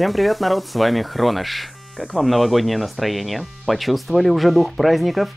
Всем привет, народ, с вами Хронош. Как вам новогоднее настроение? Почувствовали уже дух праздников?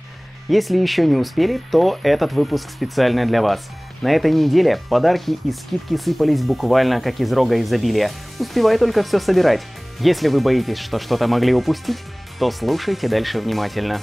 Если еще не успели, то этот выпуск специально для вас. На этой неделе подарки и скидки сыпались буквально как из рога изобилия. Успевай только все собирать. Если вы боитесь, что что-то могли упустить, то слушайте дальше внимательно.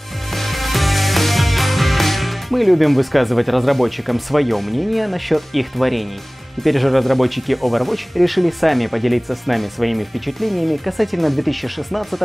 Мы любим высказывать разработчикам свое мнение насчет их творений – Теперь же разработчики Overwatch решили сами поделиться с нами своими впечатлениями касательно 2016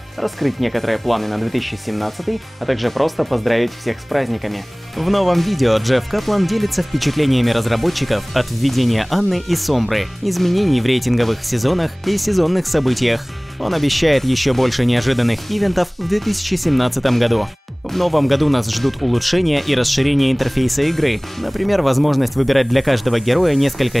раскрыть некоторые планы на 2017, а также просто поздравить всех с праздниками. В новом видео Джефф Каплан делится впечатлениями разработчиков от введения Анны и Сомбры, изменений в рейтинговых сезонах и сезонных событиях. Он обещает еще больше неожиданных ивентов в 2017 году. В новом году нас ждут улучшения и расширение интерфейса игры, например, возможность выбирать для каждого героя несколько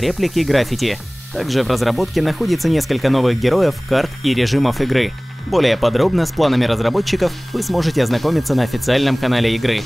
реплик и граффити. Также в разработке находится несколько новых героев, карт и режимов игры. Более подробно с планами разработчиков вы сможете ознакомиться на официальном канале игры.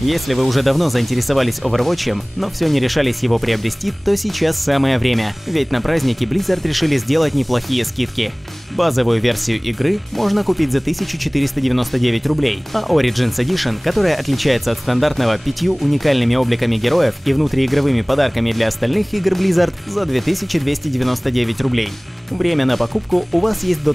Если вы уже давно заинтересовались Overwatch, но все не решались его приобрести, то сейчас самое время, ведь на праздники Blizzard решили сделать неплохие скидки. Базовую версию игры можно купить за 1499 рублей, а Origins Edition, которая отличается от стандартного пятью уникальными обликами героев и внутриигровыми подарками для остальных игр Blizzard, за 2299 рублей. Время на покупку у вас есть до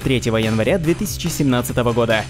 3 января 2017 года.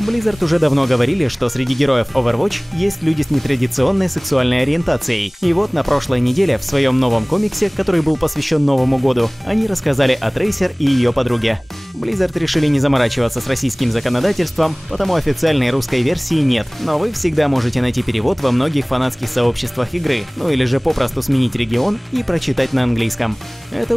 Blizzard уже давно говорили, что среди героев Overwatch есть люди с нетрадиционной сексуальной ориентацией. И вот на прошлой неделе в своем новом комиксе, который был посвящен Новому году, они рассказали о Трейсер и ее подруге. Blizzard решили не заморачиваться с российским законодательством, потому официальной русской версии нет, но вы всегда можете найти перевод во многих фанатских сообществах игры, ну или же попросту сменить регион и прочитать на английском. Это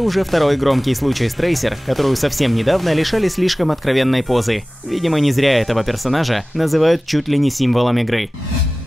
уже второй громкий случай с Трейсер, которую совсем недавно лишали слишком откровенной позы. Видимо, не зря этого персонажа называют чуть ли не символом игры.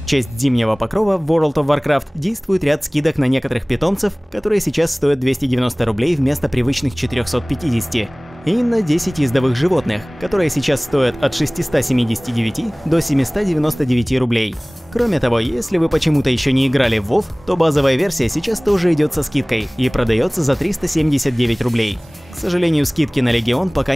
В честь зимнего покрова в World of Warcraft действует ряд скидок на некоторых питомцев, которые сейчас стоят 290 рублей вместо привычных 450 и на 10 ездовых животных, которые сейчас стоят от 679 до 799 рублей. Кроме того, если вы почему-то еще не играли в WoW, то базовая версия сейчас тоже идет со скидкой и продается за 379 рублей. К сожалению, скидки на Легион пока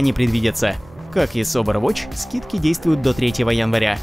не предвидятся. Как и с Overwatch, скидки действуют до 3 января.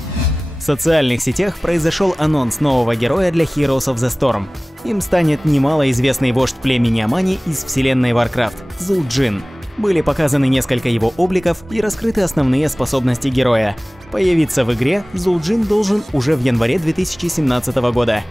В социальных сетях произошел анонс нового героя для Heroes of the Storm. Им станет немало известный вождь племени Амани из вселенной Warcraft – Зулджин были показаны несколько его обликов и раскрыты основные способности героя. Появиться в игре Зулджин должен уже в январе 2017 года.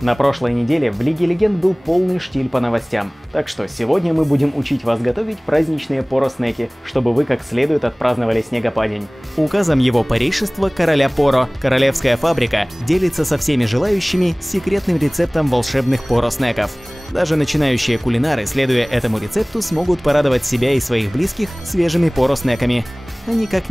На прошлой неделе в Лиге Легенд был полный штиль по новостям, так что сегодня мы будем учить вас готовить праздничные поро-снеки, чтобы вы как следует отпраздновали снегопадень. Указом его парейшества короля Поро, королевская фабрика делится со всеми желающими секретным рецептом волшебных поро-снеков. Даже начинающие кулинары, следуя этому рецепту, смогут порадовать себя и своих близких свежими поро-снеками. Они как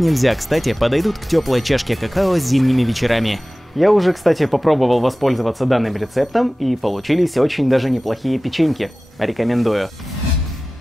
нельзя, кстати, подойдут к теплой чашке какао зимними вечерами. Я уже, кстати, попробовал воспользоваться данным рецептом, и получились очень даже неплохие печеньки. Рекомендую.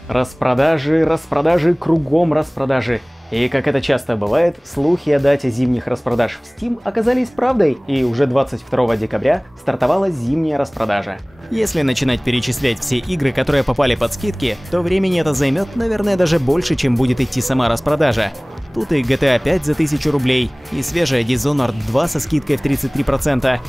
Распродажи, распродажи, кругом распродажи. И как это часто бывает, слухи о дате зимних распродаж в Steam оказались правдой, и уже 22 декабря стартовала зимняя распродажа. Если начинать перечислять все игры, которые попали под скидки, то времени это займет, наверное, даже больше, чем будет идти сама распродажа. Тут и GTA 5 за 1000 рублей, и свежая Dishonored 2 со скидкой в 33%,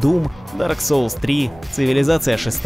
Doom, Dark Souls 3, Цивилизация 6,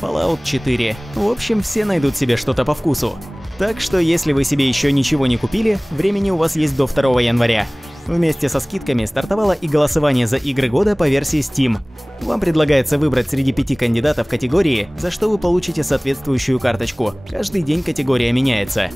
Fallout 4. В общем, все найдут себе что-то по вкусу. Так что, если вы себе еще ничего не купили, времени у вас есть до 2 января. Вместе со скидками стартовало и голосование за игры года по версии Steam. Вам предлагается выбрать среди пяти кандидатов категории, за что вы получите соответствующую карточку. Каждый день категория меняется.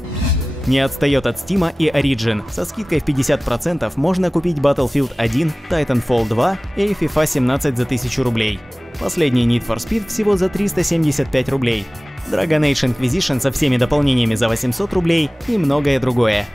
Не отстает от Steam и Origin. Со скидкой в 50% можно купить Battlefield 1, Titanfall 2 и FIFA 17 за 1000 рублей. Последний Need for Speed всего за 375 рублей. Dragon Age Inquisition со всеми дополнениями за 800 рублей и многое другое.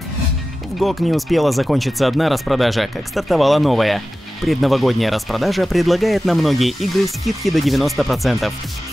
В GOG не успела закончиться одна распродажа, как стартовала новая. Предновогодняя распродажа предлагает на многие игры скидки до 90%.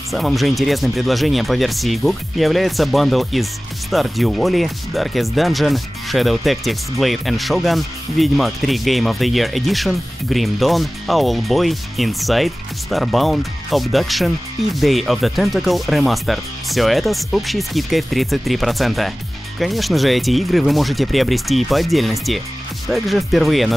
Самым же интересным предложением по версии GOG является бандл из Stardew Valley, Darkest Dungeon, Shadow Tactics Blade and Shogun, Ведьмак 3 Game of the Year Edition, Grim Dawn, Owl Boy, Inside, Starbound, Abduction и Day of the Tentacle Remastered. Все это с общей скидкой в 33%. Конечно же, эти игры вы можете приобрести и по отдельности. Также впервые на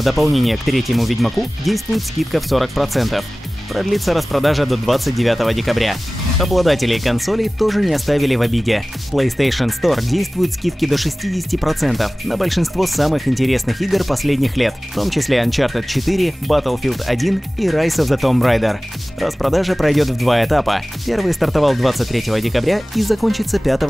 дополнение к третьему Ведьмаку действует скидка в 40%. Продлится распродажа до 29 декабря. Обладателей консолей тоже не оставили в обиде. PlayStation Store действуют скидки до 60% на большинство самых интересных игр последних лет, в том числе Uncharted 4, Battlefield 1 и Rise of the Tomb Raider. Распродажа пройдет в два этапа. Первый стартовал 23 декабря и закончится 5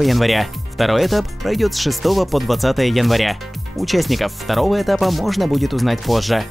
января. Второй этап пройдет с 6 по 20 января. Участников второго этапа можно будет узнать позже.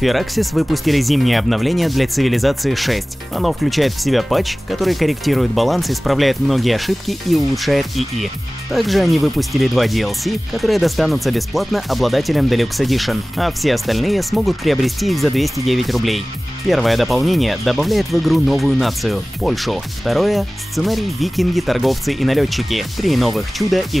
Firaxis выпустили зимнее обновление для Цивилизации 6. Оно включает в себя патч, который корректирует баланс, исправляет многие ошибки и улучшает ИИ. Также они выпустили два DLC, которые достанутся бесплатно обладателям Deluxe Edition, а все остальные смогут приобрести их за 209 рублей. Первое дополнение добавляет в игру новую нацию – Польшу. Второе – сценарий «Викинги, торговцы и налетчики», три новых чуда и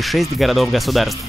шесть городов-государств.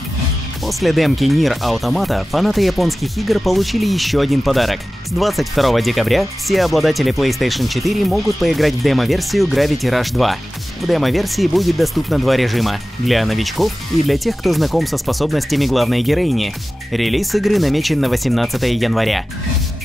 После демки Нир Automata фанаты японских игр получили еще один подарок. С 22 декабря все обладатели PlayStation 4 могут поиграть в демо-версию Gravity Rush 2. В демо-версии будет доступно два режима – для новичков и для тех, кто знаком со способностями главной героини. Релиз игры намечен на 18 января.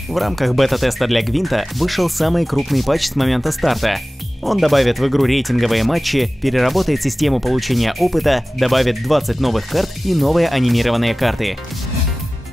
В рамках бета-теста для Гвинта вышел самый крупный патч с момента старта он добавит в игру рейтинговые матчи, переработает систему получения опыта, добавит 20 новых карт и новые анимированные карты.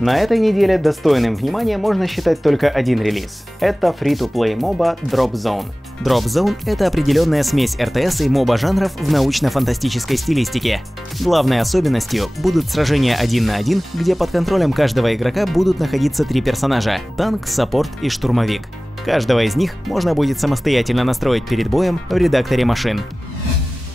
На этой неделе достойным внимания можно считать только один релиз. Это free-to-play моба Drop Zone. Drop Zone — это определенная смесь РТС и моба жанров в научно-фантастической стилистике. Главной особенностью будут сражения один на один, где под контролем каждого игрока будут находиться три персонажа — танк, саппорт и штурмовик. Каждого из них можно будет самостоятельно настроить перед боем в редакторе машин.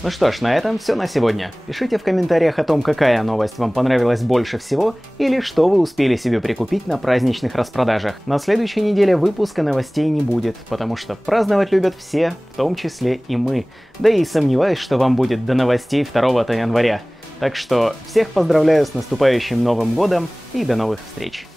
Ну что ж, на этом все на сегодня. Пишите в комментариях о том, какая новость вам понравилась больше всего или что вы успели себе прикупить на праздничных распродажах. На следующей неделе выпуска новостей не будет, потому что праздновать любят все, в том числе и мы. Да и сомневаюсь, что вам будет до новостей 2 января. Так что всех поздравляю с наступающим Новым Годом и до новых встреч.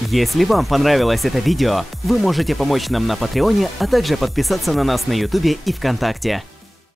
Если вам понравилось это видео, вы можете помочь нам на Патреоне, а также подписаться на нас на Ютубе и ВКонтакте.